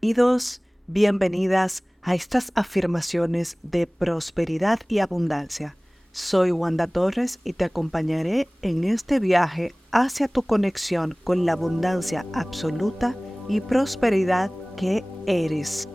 Bienvenidos, bienvenidas a estas afirmaciones de prosperidad y abundancia. Soy Wanda Torres y te acompañaré en este viaje hacia tu conexión con la abundancia absoluta y prosperidad que eres.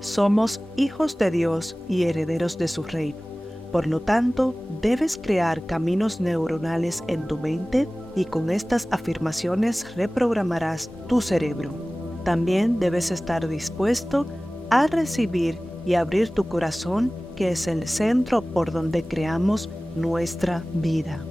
Somos hijos de Dios y herederos de su reino. Por lo tanto, debes crear caminos neuronales en tu mente y con estas afirmaciones reprogramarás tu cerebro. También debes estar dispuesto a recibir y abrir tu corazón, que es el centro por donde creamos nuestra vida.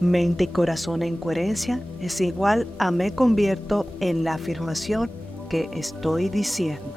Mente y corazón en coherencia es igual a me convierto en la afirmación que estoy diciendo.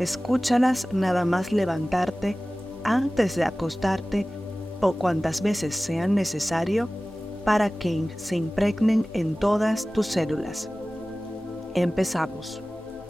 Escúchalas nada más levantarte antes de acostarte o cuantas veces sean necesario para que se impregnen en todas tus células. Empezamos.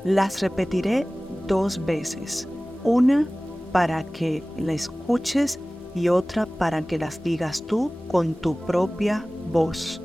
Las repetiré dos veces. Una para que la escuches y otra para que las digas tú con tu propia voz.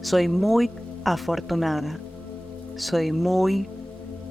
Soy muy afortunada. Soy muy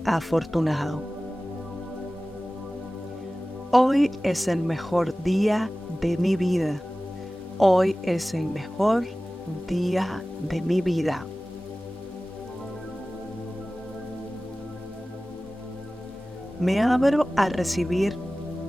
afortunado. Hoy es el mejor día de mi vida. Hoy es el mejor día de mi vida. Me abro a recibir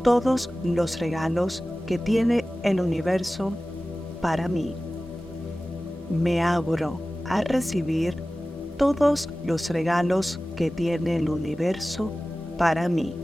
todos los regalos que tiene el universo para mí. Me abro a recibir todos los regalos que tiene el universo para mí.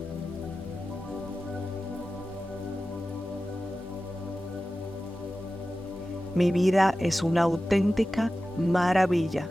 Mi vida es una auténtica maravilla.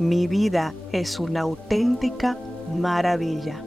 Mi vida es una auténtica maravilla.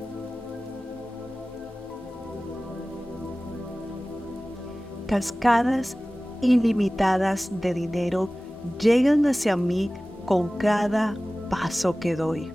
Cascadas ilimitadas de dinero llegan hacia mí con cada paso que doy.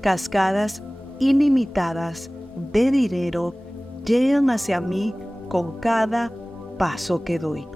Cascadas ilimitadas de dinero llegan hacia mí con cada paso que doy.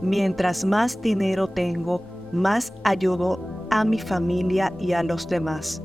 Mientras más dinero tengo, más ayudo a mi familia y a los demás.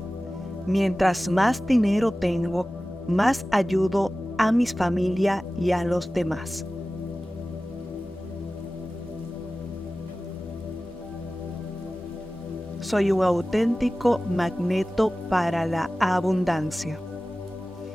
Mientras más dinero tengo, más ayudo a mi familia y a los demás. Soy un auténtico magneto para la abundancia.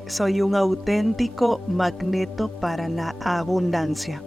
Soy un auténtico magneto para la abundancia.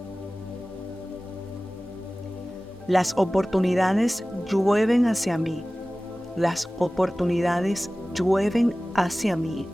Las oportunidades llueven hacia mí. Las oportunidades llueven hacia mí.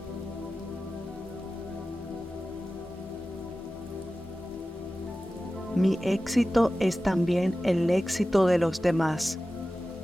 Mi éxito es también el éxito de los demás.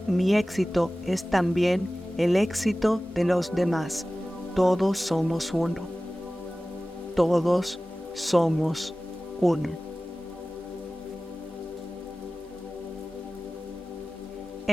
Mi éxito es también el éxito de los demás. Todos somos uno. Todos somos uno.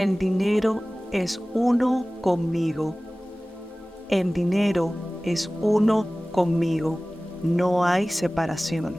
El dinero es uno conmigo. El dinero es uno conmigo. No hay separación.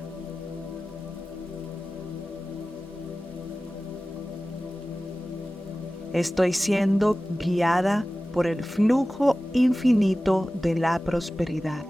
Estoy siendo guiada por el flujo infinito de la prosperidad.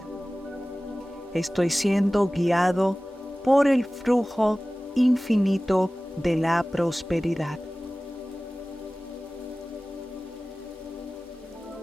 Estoy siendo guiado por el flujo infinito de la prosperidad.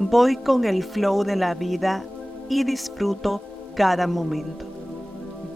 Voy con el flow de la vida y disfruto cada momento.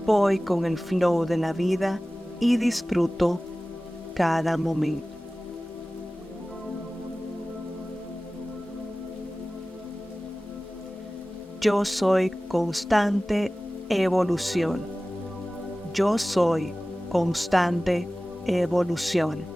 Voy con el flow de la vida y disfruto cada momento. Yo soy constante evolución. Yo soy constante evolución.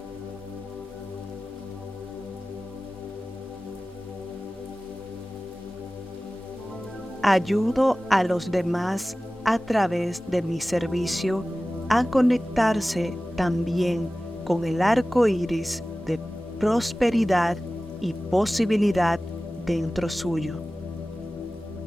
Ayudo a los demás a través de mi servicio a conectarse también con el arco iris de prosperidad y posibilidad dentro suyo.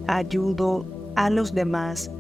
Ayudo a los demás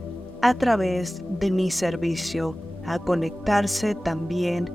a través de mi servicio a conectarse también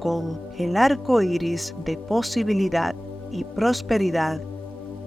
con el arco iris de posibilidad y prosperidad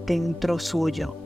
dentro suyo.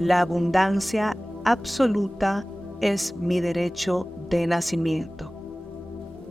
La abundancia absoluta es mi derecho de nacimiento.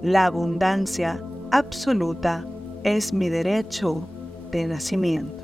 La abundancia absoluta es mi derecho de nacimiento.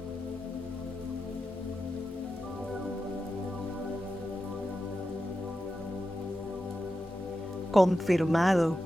Confirmado.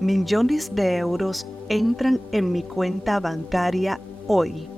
Millones de euros entran en mi cuenta bancaria hoy.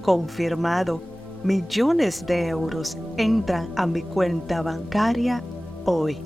Confirmado. Millones de euros entran a mi cuenta bancaria hoy.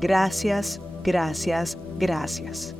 Gracias, gracias, gracias.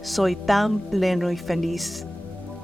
Soy tan pleno y feliz.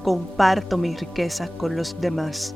Comparto mi riqueza con los demás.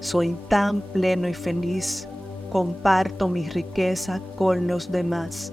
Soy tan pleno y feliz. Comparto mi riqueza con los demás.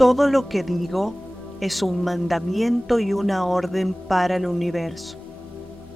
Todo lo que digo es un mandamiento y una orden para el universo.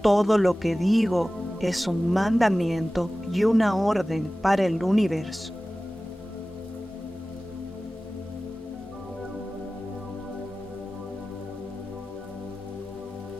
Todo lo que digo es un mandamiento y una orden para el universo.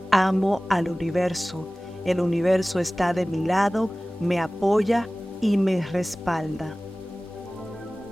Amo al universo. El universo está de mi lado, me apoya y me respalda.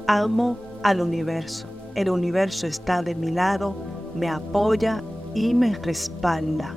Amo al universo. El universo está de mi lado, me apoya y me respalda.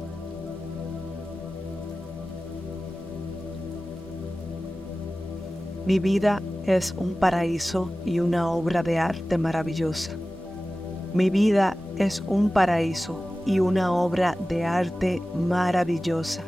Mi vida es un paraíso y una obra de arte maravillosa. Mi vida es un paraíso y una obra de arte maravillosa.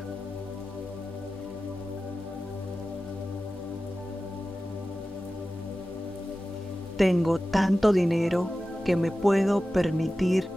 Tengo tanto dinero que me puedo permitir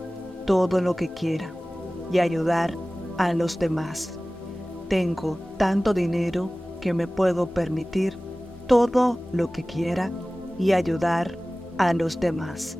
todo lo que quiera y ayudar a los demás. Tengo tanto dinero que me puedo permitir todo lo que quiera y ayudar a los demás.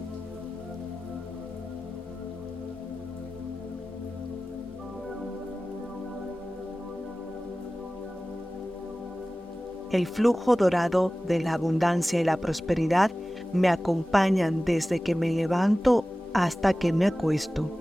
El flujo dorado de la abundancia y la prosperidad me acompañan desde que me levanto hasta que me acuesto.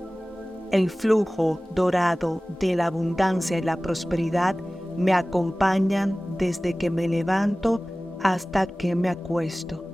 El flujo dorado de la abundancia y la prosperidad me acompañan desde que me levanto hasta que me acuesto.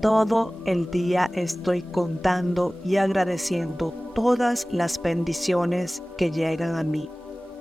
Todo el día estoy contando y agradeciendo todas las bendiciones que llegan a mí.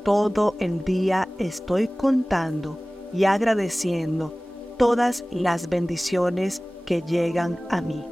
Todo el día estoy contando y agradeciendo todas las bendiciones que llegan a mí.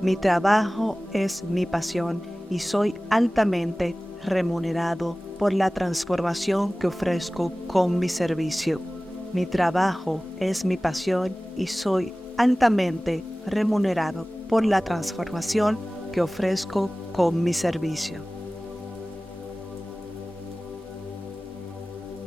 Mi trabajo es mi pasión y soy altamente remunerado por la transformación que ofrezco con mi servicio. Mi trabajo es mi pasión y soy altamente remunerado por la transformación que ofrezco con mi servicio.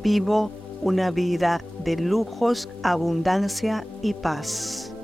Vivo una vida de lujos, abundancia y paz.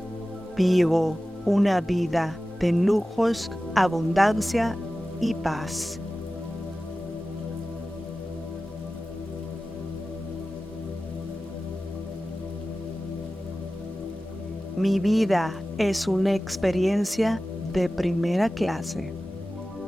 Vivo una vida de lujos, abundancia y paz. Mi vida es una experiencia de primera clase.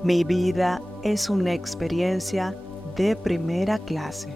Mi vida es una experiencia de primera clase.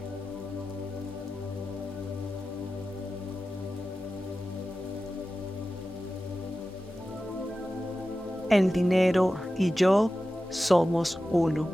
El dinero y yo somos uno.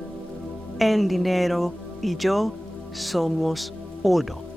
El dinero y yo somos uno.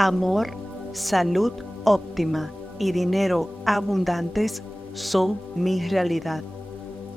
Amor, salud óptima y dinero abundantes son mi realidad.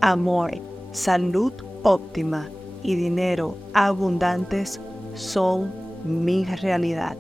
Amor, salud óptima y dinero abundantes son mi realidad.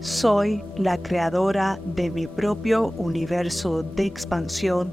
Soy la creadora de mi propio universo de expansión,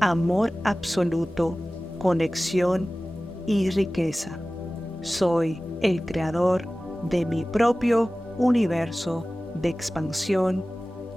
amor absoluto, conexión y riqueza. Soy el creador de mi propio universo de expansión,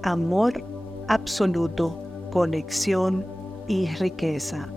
amor absoluto, conexión y riqueza.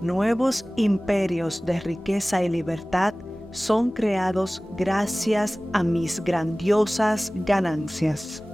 Nuevos imperios de riqueza y libertad son creados gracias a mis grandiosas ganancias.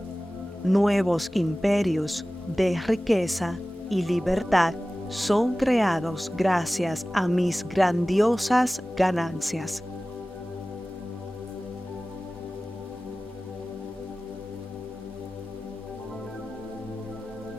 Nuevos imperios de riqueza y libertad son creados gracias a mis grandiosas ganancias.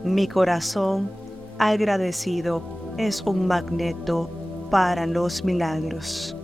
Mi corazón agradecido es un magneto para los milagros.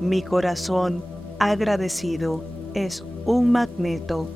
Mi corazón agradecido es un magneto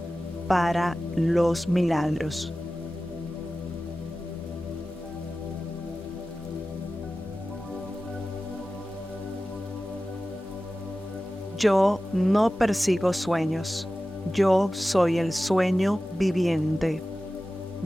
para los milagros. Yo no persigo sueños, yo soy el sueño viviente.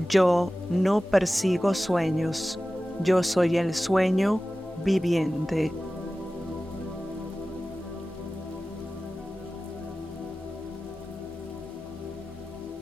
Yo no persigo sueños, yo soy el sueño viviente.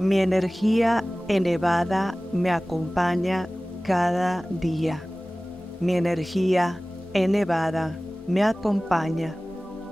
Mi energía elevada me acompaña cada día. Mi energía elevada me acompaña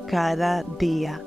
cada día.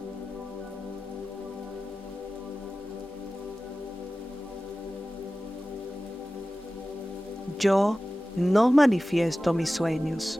Yo no manifiesto mis sueños,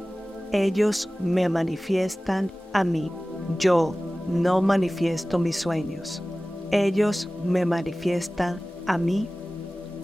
ellos me manifiestan a mí. Yo no manifiesto mis sueños, ellos me manifiestan a mí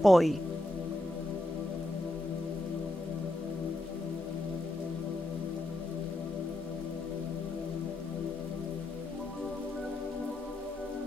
hoy.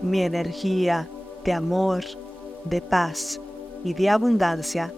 Mi energía de amor, de paz y de abundancia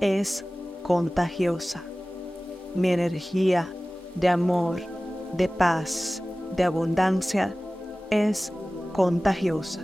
es contagiosa. Mi energía de amor, de paz, de abundancia es contagiosa.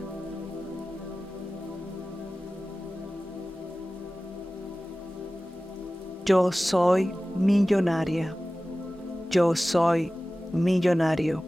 Yo soy millonaria. Yo soy millonario.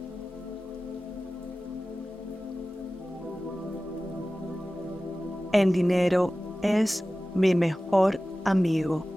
El dinero es mi mejor amigo.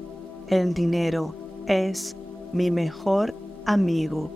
El dinero es mi mejor amigo.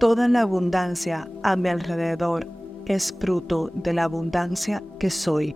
Toda la abundancia a mi alrededor es fruto de la abundancia que soy.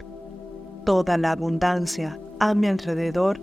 Toda la abundancia a mi alrededor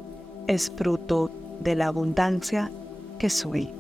es fruto de la abundancia que soy.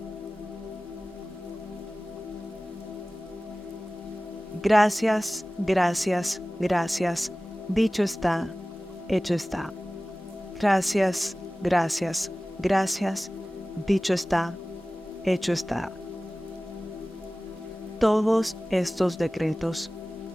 Gracias, gracias, gracias Dicho está, hecho está. Gracias, gracias, gracias. Dicho está, hecho está. Todos estos decretos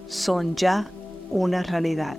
son ya una realidad.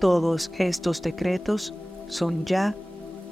Todos estos decretos son ya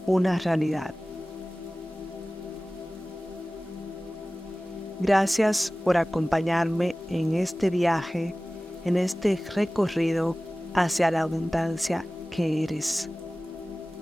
una realidad. Gracias por acompañarme en este viaje, en este recorrido hacia la abundancia que eres.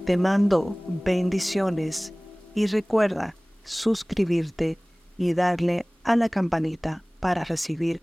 Te mando bendiciones y recuerda suscribirte y darle a la campanita para recibir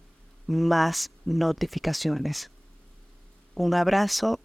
más notificaciones. Un abrazo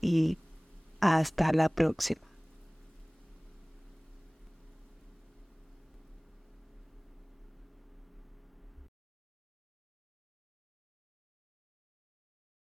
y hasta la próxima.